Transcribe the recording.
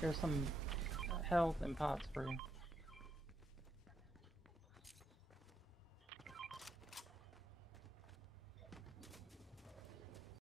Here's some health and pots for you.